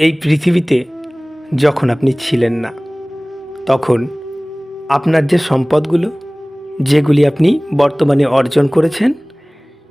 এই পৃথিবীতে যখন আপনি ছিলেন না, তখন আপনার যে সম্পদগুলো, যেগুলি আপনি বর্তমানে অর্জন করেছেন,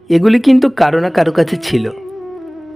এগুলি কিন্তু কারও না কারও কাছে ছিল।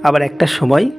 আবার একটা সময়,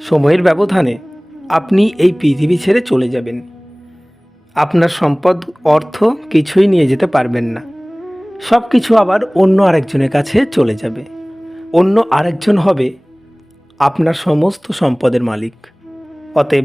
সময়ের ব্যবধানে আপনি এই পৃথিবী ছেড়ে চলে যাবেন। আপনার সম্পদ, অর্থ কিছুই নিয়ে যেতে পারবেন না। সব কিছু আবার অন্য আরেকজনের কাছে চলে যাবে। অন্য আরেকজন হবে আপনার সমস্ত সম্পদের মালিক। অতএব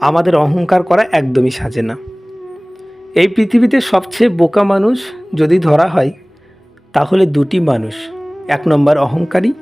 আমাদের অহংকার করা একদমই সাজে না। এই পৃথিবীতে সবচেয়ে বোকা মানুষ যদি ধরা হয়, তাহলে দুটি মানুষ, এক নম্বর অহংকারী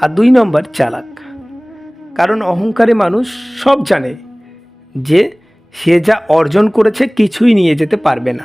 আর দুই নম্বর চালাক। কারণ অহংকারী মানুষ সব জানে যে সে যা অর্জন করেছে কিছুই নিয়ে যেতে পারবে না।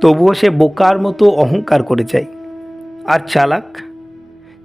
তবুও সে বোকার মতো অহংকার করে যায়। আর চালাক?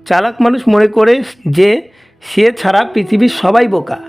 চালাক মানুষ মনে করে যে সে ছাড়া পৃথিবীর সবাই বোকা।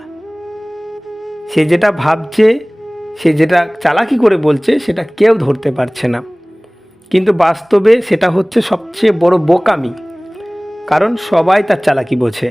সে যেটা ভাবছে, সে যেটা চালাকি করে বলছে, সেটা কেউ ধরতে পারছে না। কিন্তু বাস্তবে সেটা হচ্ছে সবচেয়ে বড় বোকামি, কারণ সবাই তার চালাকি বোঝে।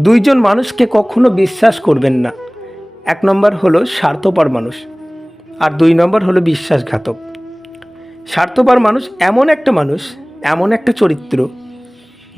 দুইজন মানুষকে কখনো বিশ্বাস করবেন না। এক নম্বর হলো স্বার্থপর মানুষ, আর দুই নম্বর হলো বিশ্বাসঘাতক। স্বার্থপর মানুষ এমন একটা মানুষ, এমন একটা চরিত্র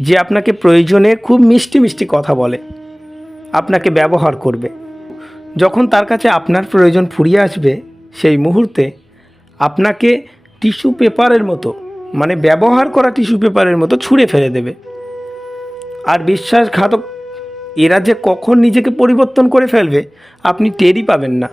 যে আপনাকে প্রয়োজনে খুব মিষ্টি মিষ্টি কথা বলে, আপনাকে ব্যবহার করবে। যখন তার কাছে আপনার প্রয়োজন ফুরিয়ে আসবে, সেই মুহূর্তে আপনাকে টিস্যু পেপারের মতো মানে ব্যবহার করা টিস্যু পেপারের মতো ছুঁড়ে ফেলে দেবে। আর বিশ্বাসঘাতক, এরা যে কখন নিজেকে পরিবর্তন করে ফেলবে, আপনি টেরই পাবেন না।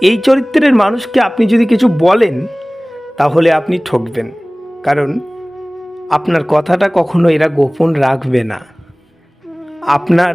এই চরিত্রের মানুষকে আপনি যদি কিছু বলেন, তাহলে আপনি ঠকবেন। কারণ আপনার কথাটা কখনো এরা গোপন রাখবে না। আপনার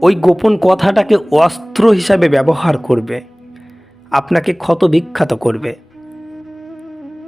ওই গোপন কথাটাকে অস্ত্র হিসাবে ব্যবহার করবে। আপনাকে ক্ষত বিখ্যাত করবে।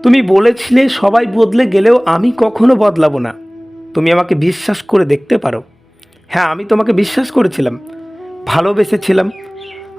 তুমি বলেছিলে সবাই বদলে গেলেও আমি কখনো বদলাবো না। তুমি আমাকে বিশ্বাস করে দেখতে পারো। হ্যাঁ আমি তোমাকে বিশ্বাস করেছিলাম। ভালোবেসেছিলাম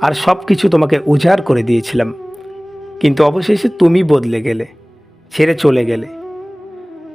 আর সব কিছু তোমাকে উজাড় করে দিয়েছিলাম। কিন্তু অবশেষে তুমি বদলে গেলে, ছেড়ে চলে গেলে।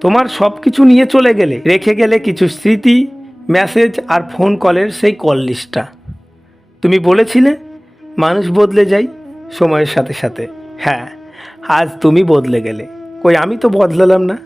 তোমার সব কিছু নিয়ে চলে গেলে, রেখে গেলে কিছু স্মৃতি মেসেজ আর ফোন কলের সেই কল লিস্টটা তুমি বলেছিলে, মানুষ বদলে যায় সময়ের সাথে সাথে। হ্যাঁ আজ তুমি বদলে গেলে। কই, আমি তো বদলালাম না।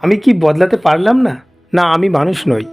আমি কি বদলাতে পারলাম না? না, আমি মানুষ নই।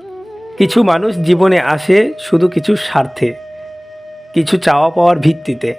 কিছু মানুষ জীবনে আসে শুধু কিছু স্বার্থে, কিছু চাওয়া পাওয়ার ভিত্তিতে।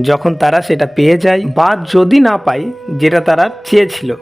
যখন তারা সেটা পেয়ে যায় বা যদি না পায় যেটা তারা চেয়েছিল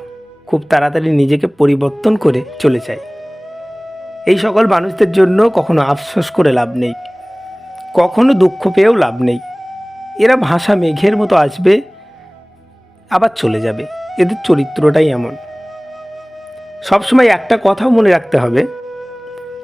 খুব তাড়াতাড়ি নিজেকে পরিবর্তন করে চলে যায়। এই সকল মানুষদের জন্য কখনো আফসোস করে লাভ নেই, কখনো দুঃখ পেয়েও লাভ নেই। এরা ভাষা মেঘের মতো আসবে, আবার চলে যাবে। এদের চরিত্রটাই এমন। সবসময় একটা কথাও মনে রাখতে হবে,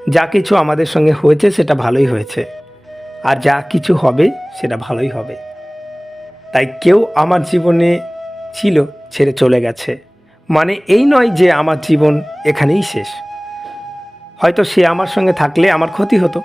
যা কিছু আমাদের সঙ্গে হয়েছে সেটা ভালোই হয়েছে, আর যা কিছু হবে সেটা ভালোই হবে। তাই কেউ আমার জীবনে ছিল ছেড়ে চলে গেছে। মানে এই নয় যে আমার জীবন এখানেই শেষ। হয়তো সে আমার সঙ্গে থাকলে আমার ক্ষতি হতো।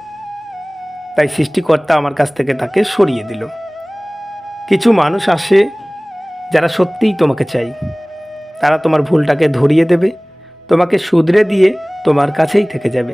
তাই সৃষ্টিকর্তা আমার কাছ থেকে তাকে সরিয়ে দিল। কিছু মানুষ আসে যারা সত্যিই তোমাকে চাই। তারা তোমার ভুলটাকে ধরিয়ে দেবে, তোমাকে শুধরে দিয়ে তোমার কাছেই থেকে যাবে।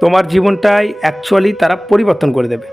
তোমার জীবনটাই অ্যাকচুয়ালি তারা পরিবর্তন করে দেবে।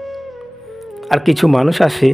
আর কিছু মানুষ আসে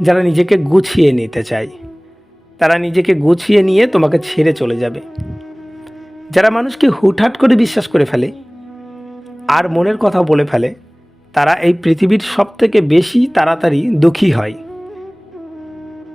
যারা নিজেকে গুছিয়ে নিতে চায়। তারা নিজেকে গুছিয়ে নিয়ে তোমাকে ছেড়ে চলে যাবে। যারা মানুষকে হুটহাট করে বিশ্বাস করে ফেলে আর মনের কথা বলে ফেলে, তারা এই পৃথিবীর সব থেকে বেশি তাড়াতাড়ি দুঃখী হয়।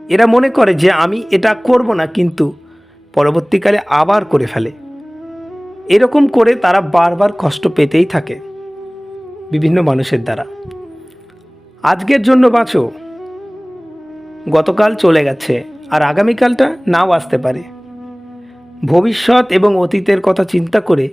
এরা মনে করে যে আমি এটা করব না, কিন্তু পরবর্তীকালে আবার করে ফেলে। এরকম করে তারা বারবার কষ্ট পেতেই থাকে বিভিন্ন মানুষের দ্বারা। আজকের জন্য বাঁচো। গতকাল চলে গেছে। আর আগামীকালটা নাও আসতে পারে। ভবিষ্যৎ এবং অতীতের কথা চিন্তা করে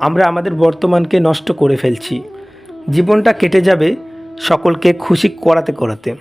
আমরা আমাদের বর্তমানকে নষ্ট করে ফেলছি। জীবনটা কেটে যাবে সকলকে খুশি করাতে করাতে।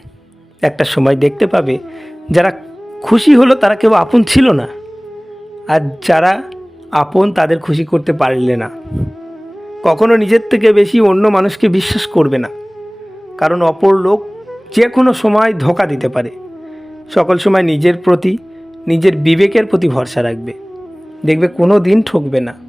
একটা সময় দেখতে পাবে যারা খুশি হলো তারা কেউ আপন ছিল না আর যারা আপন তাদের খুশি করতে পারলে না। কখনো নিজের থেকে বেশি অন্য মানুষকে বিশ্বাস করবে না। কারণ অপর লোক যে কোনো সময় ধোকা দিতে পারে। সকল সময় নিজের প্রতি নিজের বিবেকের প্রতি ভরসা রাখবে। দেখবে কোনো দিন ঠকবে না।